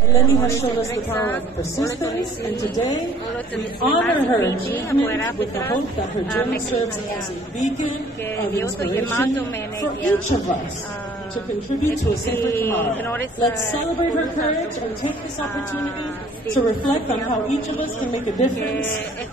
Eleni has shown us the power of persistence, and today we honor her achievement with the hope that her journey serves as a beacon of inspiration for each of us to contribute to a safer tomorrow. Let's celebrate her courage and take this opportunity to reflect on how each of us can make a difference,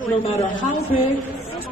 no matter how big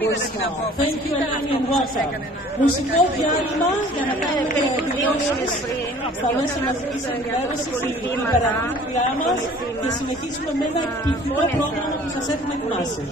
or small. Thank you, Eleni, and welcome. Μουσικό διάλειμμα για να κάνουμε δηλώσεις στα μέσα μαζικής ενημέρωσης η υπεραγγλία μας και συνεχίσουμε με ένα εκπληκτικό πρόγραμμα που σας έχουμε ετοιμάσει.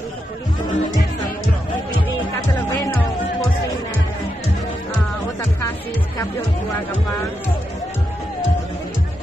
κάποιον που αγαπά.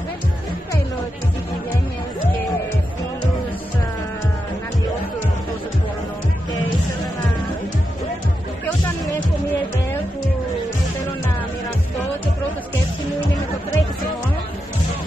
Δεν, δεν θέλω τι οικογένειε και φίλου να νιώθουν τόσο πόνο. Και ήθελα να. Και όταν έχω μια ιδέα που θέλω να μοιραστώ, το πρώτο σκέψη μου είναι με το τρέξιμο.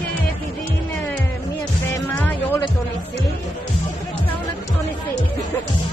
Και επειδή είναι μια θέμα για όλο το νησί, τρέξα όλο το νησί.